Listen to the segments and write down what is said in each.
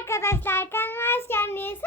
arkadaşlar kanalıma hoş geldiniz.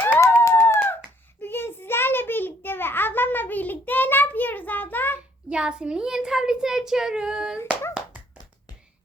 Bugün sizlerle birlikte ve ablamla birlikte ne yapıyoruz abla? Yasemin'in yeni tabletini açıyoruz.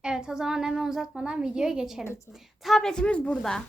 Evet o zaman hemen uzatmadan videoya geçelim. Tabletimiz burada.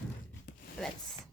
Evet.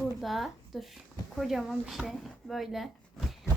Burada. Dur. Kocaman bir şey. Böyle.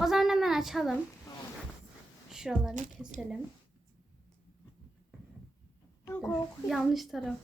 O zaman hemen açalım. Şuralarını keselim. Dur. Yanlış taraf.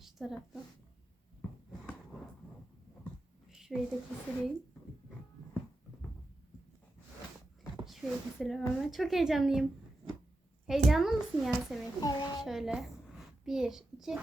Şu tarafta. Şurayı da keselim. Şurayı keselim hemen. Çok heyecanlıyım. Heyecanlı mısın Yasemin? Evet. Şöyle. Bir, iki.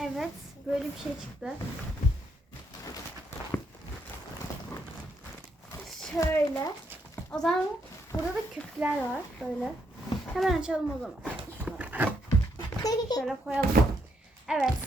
Evet. Böyle bir şey çıktı. Şöyle. O zaman burada da köpükler var. Böyle. Hemen açalım o zaman. Şunu şöyle koyalım. Evet.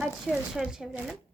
Açıyoruz. Şöyle çevirelim.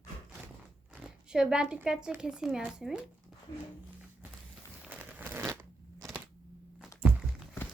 Şöyle ben dikkatlice keseyim Yasemin.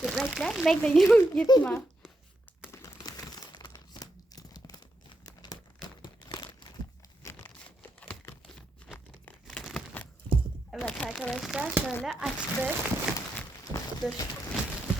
Bekle. Bekle yutma. Evet arkadaşlar şöyle açtık. Dur.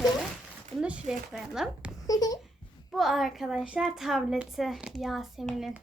Şöyle. Bunu da şuraya koyalım. Bu arkadaşlar tableti Yasemin'in.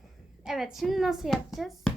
Evet şimdi nasıl yapacağız?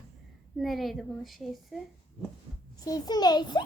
Nereydi bunun şeysi? Şeysi neyse?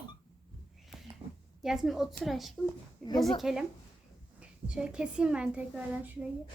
Yasemin otur aşkım. Gözükelim. Şöyle keseyim ben tekrardan şurayı.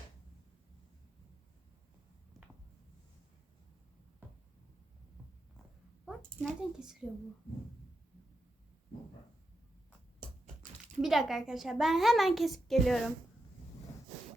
Nereden kesiliyor bu? Bir dakika arkadaşlar ben hemen kesip geliyorum.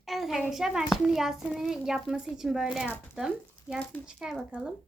Evet arkadaşlar ben şimdi Yasemin'in yapması için böyle yaptım. Yasemin çıkar bakalım.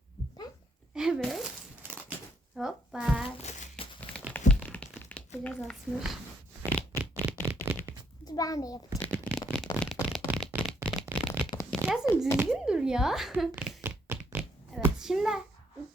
Evet. Hoppa. Biraz asmış. Ben de yapacağım. Yasemin düzgün dur ya. evet şimdi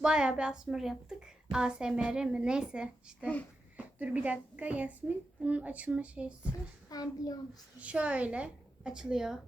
bayağı bir asmır yaptık. ASMR mi neyse işte. dur bir dakika Yasmin. Bunun açılma şeysi Ben biliyorum. şöyle açılıyor.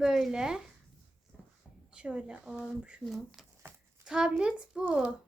Böyle. Şöyle alalım şunu. Tablet bu.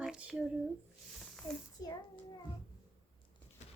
Açıyoruz. Açıyorum.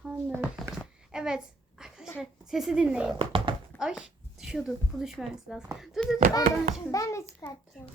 Hanır. Evet. Arkadaşlar sesi dinleyin. Ay düşüyordu. Bu düşmemesi lazım. Dur dur dur. Oradan Ben, ben de çıkartacağım.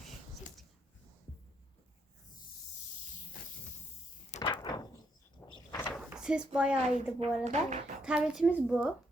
Ses bayağı iyiydi bu arada. Tabletimiz bu.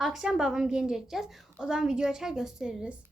Akşam babam gelince açacağız. O zaman video açar gösteririz.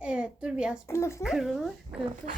Evet dur biraz. Kılıfı? Kırılır. Kılıfı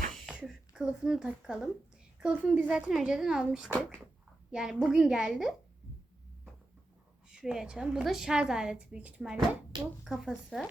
şu, kılıfını takalım. Kılıfını biz zaten önceden almıştık. Yani bugün geldi. Şuraya açalım. Bu da şarj aleti büyük ihtimalle. Bu kafası.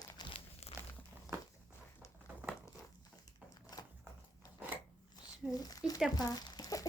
Şöyle ilk defa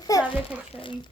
tablet açıyorum.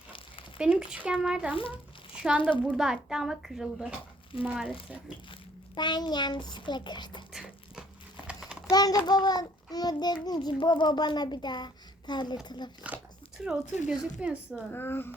Benim küçükken vardı ama şu anda burada hatta ama kırıldı maalesef. Ben yanlışlıkla kırdım. Ben de babama dedim ki baba bana bir daha tablet alabilir. Otur otur gözükmüyorsun.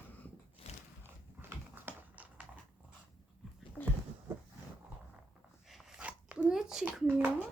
Bu niye çıkmıyor?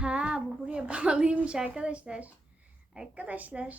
Ha bu buraya bağlıymış arkadaşlar. Arkadaşlar.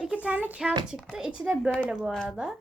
iki tane kağıt çıktı. İçi de böyle bu arada.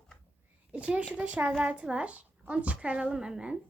İçine şurada şarj aleti var. Onu çıkaralım hemen.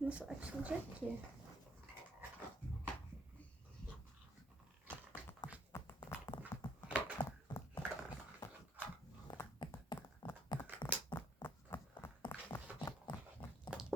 Nasıl açılacak ki?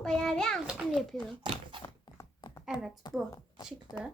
Bayağı bir aslında yapıyorum. Evet bu çıktı.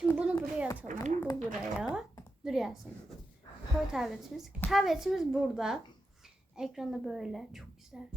Şimdi bunu buraya atalım. Bu buraya. Dur Yasemin. Koy tabletimiz. Tabletimiz burada. Ekranı böyle. Çok güzel.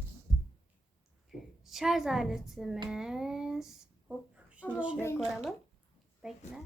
Şarj aletimiz. Hop. Şunu o şuraya koyalım. Bekle.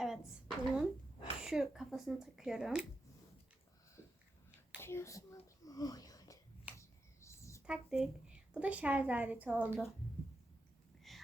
Evet. Bunun şu kafasını takıyorum. Taktık. Bu da şarj aleti oldu.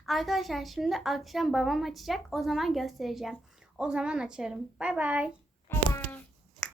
Arkadaşlar şimdi akşam babam açacak. O zaman göstereceğim. O zaman açarım. Bay bay.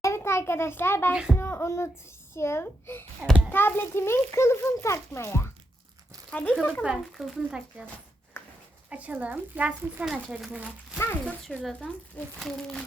Evet arkadaşlar ben şunu unutmuşum. Evet. Tabletimin kılıfını takmaya. Hadi takalım. Kılıfı, kılıfını takacağız. Açalım. Yasin sen aç hadi bunu. Ben mi? Tut şuradan. Bismillah.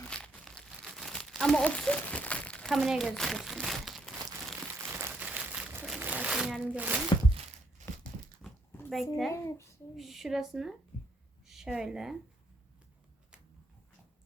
Ama otur. Kameraya gözükürsün. Yasin yardımcı olayım. Bekle. Şurasını şöyle.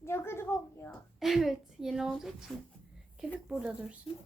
Çok kötü kokuyor. Evet, yeni olduğu için. Köpük burada dursun.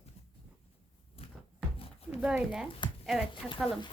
Böyle. Evet, takalım.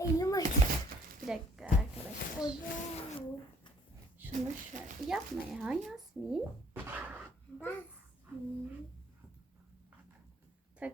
Elim acıdı. Bir dakika arkadaşlar. Şunu şöyle yapma ya Yasmin. Ben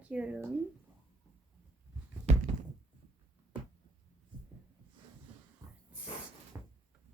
Takıyorum.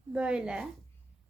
Böyle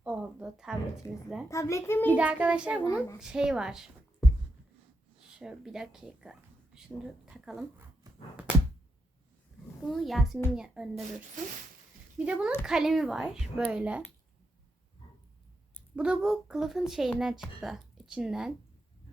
oldu tabletimizle. tabletimi Bir de arkadaşlar bunun şey var. Şöyle bir dakika. Şunu takalım. Bunu Yasemin ya- önünde dursun. Bir de bunun kalemi var. Böyle. Bu da bu kılıfın şeyinden çıktı. içinden.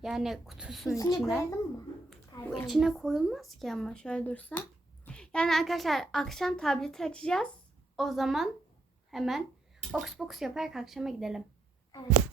Yani kutusunun İçine içinden. koyalım mı? Bu içine koyulmaz ki ama şöyle dursa. Yani arkadaşlar akşam tableti açacağız. O zaman hemen box box yaparak akşama gidelim. Evet.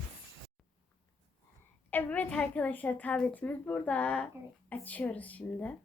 Evet arkadaşlar tabletimiz burada. Evet. Açıyoruz şimdi.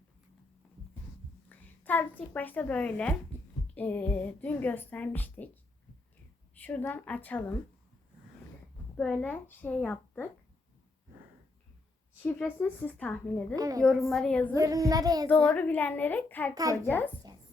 Tablet ilk başta böyle. Ee, dün göstermiştik. Şuradan açalım. Böyle şey yaptık. Şifresini siz tahmin edin. Evet. Yorumlara yazın. Yorumlara yazın. Doğru bilenlere kalp, Kalp koyacağız. yapacağız.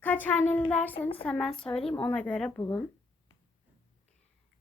Kaç haneli derseniz hemen söyleyeyim ona göre bulun.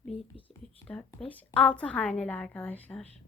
1, 2, 3, 4, 5, 6 haneli arkadaşlar.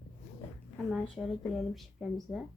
Hemen şöyle girelim şifremize.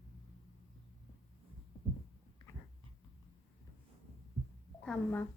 Tamam.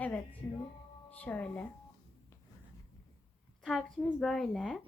Evet şimdi şöyle. Takipçimiz böyle.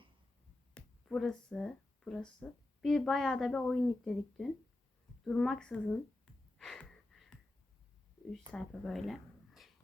Burası, burası. Bir bayağı da bir oyun yükledik dün. Durmaksızın. 3 sayfa böyle.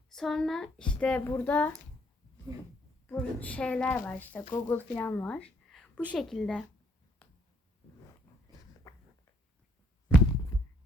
Sonra işte burada bu şeyler var işte Google falan var. Bu şekilde.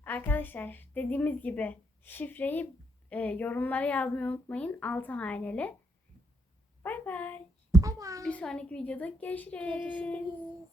Arkadaşlar dediğimiz gibi şifreyi e, yorumlara yazmayı unutmayın. 6 haneli. Bay bay. Bir sonraki videoda görüşürüz. Görüşürüz.